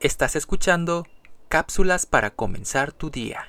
Estás escuchando cápsulas para comenzar tu día.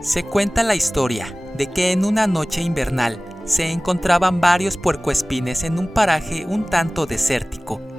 Se cuenta la historia de que en una noche invernal se encontraban varios puercoespines en un paraje un tanto desértico.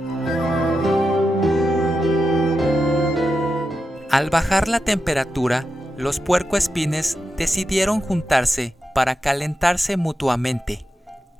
Al bajar la temperatura, los puercoespines decidieron juntarse para calentarse mutuamente.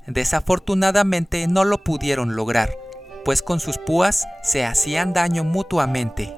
Desafortunadamente no lo pudieron lograr, pues con sus púas se hacían daño mutuamente.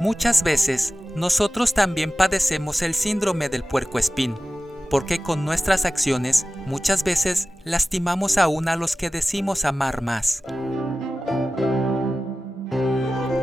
Muchas veces nosotros también padecemos el síndrome del puercoespín, porque con nuestras acciones muchas veces lastimamos aún a los que decimos amar más.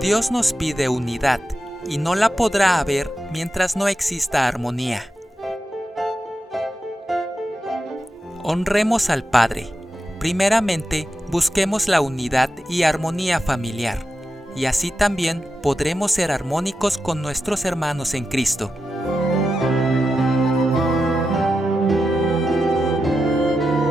Dios nos pide unidad y no la podrá haber mientras no exista armonía. Honremos al Padre. Primeramente, busquemos la unidad y armonía familiar y así también podremos ser armónicos con nuestros hermanos en Cristo.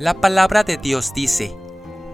La palabra de Dios dice,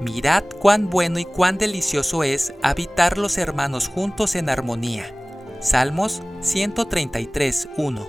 Mirad cuán bueno y cuán delicioso es habitar los hermanos juntos en armonía. Salmos 133, 1.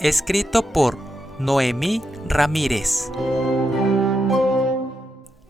escrito por Noemí Ramírez.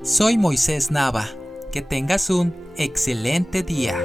Soy Moisés Nava. Que tengas un excelente día.